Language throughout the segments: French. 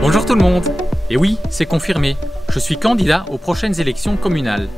Bonjour tout le monde Et oui, c'est confirmé, je suis candidat aux prochaines élections communales.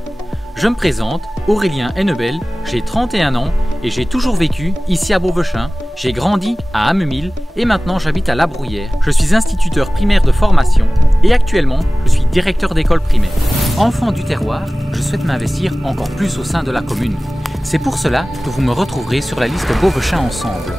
Je me présente, Aurélien Hennebel, j'ai 31 ans et j'ai toujours vécu ici à Beauvechin. J'ai grandi à Amemil et maintenant j'habite à La Brouillère. Je suis instituteur primaire de formation et actuellement je suis directeur d'école primaire. Enfant du terroir, je souhaite m'investir encore plus au sein de la commune. C'est pour cela que vous me retrouverez sur la liste Beauvechin Ensemble.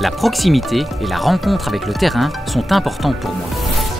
La proximité et la rencontre avec le terrain sont importantes pour moi.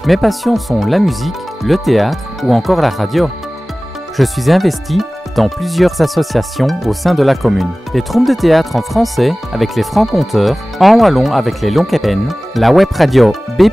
Mes passions sont la musique, le théâtre ou encore la radio. Je suis investi dans plusieurs associations au sein de la commune. Les troupes de théâtre en français avec les francs-conteurs, en wallon avec les Lonquepen, la web radio B+,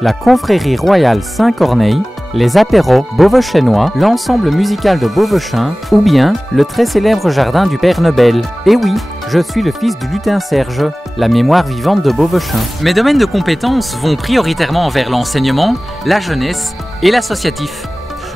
la confrérie royale Saint-Corneille, les apéros beauvechenois, l'ensemble musical de Beauvechin ou bien le très célèbre jardin du Père Nobel. Et oui, je suis le fils du lutin Serge, la mémoire vivante de Beauvechin. Mes domaines de compétences vont prioritairement vers l'enseignement, la jeunesse et l'associatif.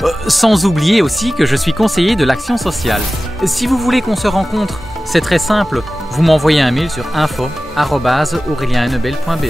Euh, sans oublier aussi que je suis conseiller de l'action sociale. Si vous voulez qu'on se rencontre, c'est très simple, vous m'envoyez un mail sur info.aurelienhennebel.be.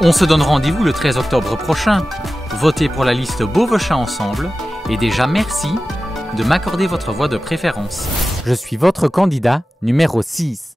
On se donne rendez-vous le 13 octobre prochain. Votez pour la liste Beauvechin ensemble et déjà merci de m'accorder votre voix de préférence. Je suis votre candidat numéro 6.